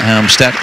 Um, Halmstad.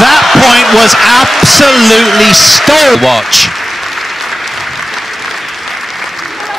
That point was absolutely stole watch.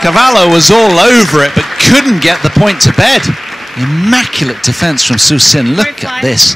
Cavallo was all over it, but couldn't get the point to bed. Immaculate defense from Xu Xin. Look at this.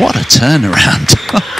What a turnaround.